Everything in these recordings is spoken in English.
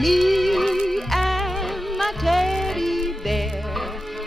Me and my teddy bear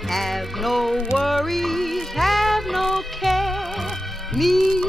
have no worries, have no care. Me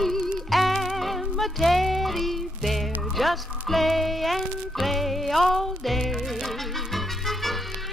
and my teddy bear just play and play all day.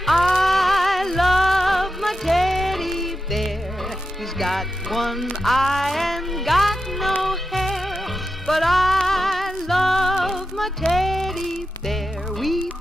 I love my teddy bear. He's got one eye and got no hair, but I love my teddy bear. We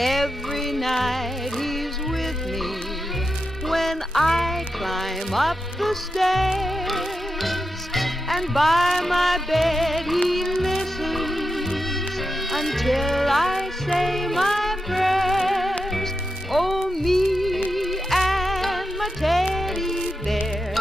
Every night he's with me when I climb up the stairs, and by my bed he listens until I say my prayers. Oh, me and my teddy bear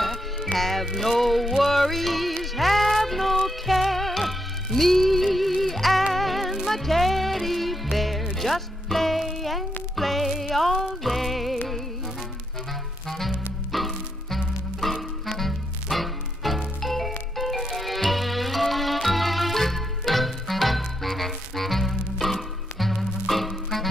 have no worries, have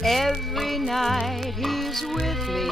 Every night he's with me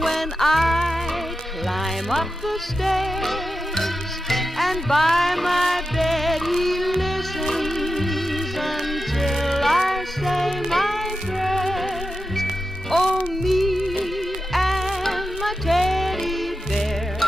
when I climb up the stairs, and by my bed he listens until I say my prayers. Oh, me and my teddy bear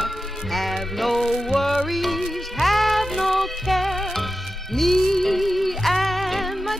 have no worries, have no care. Me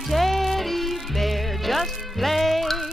teddy bear just play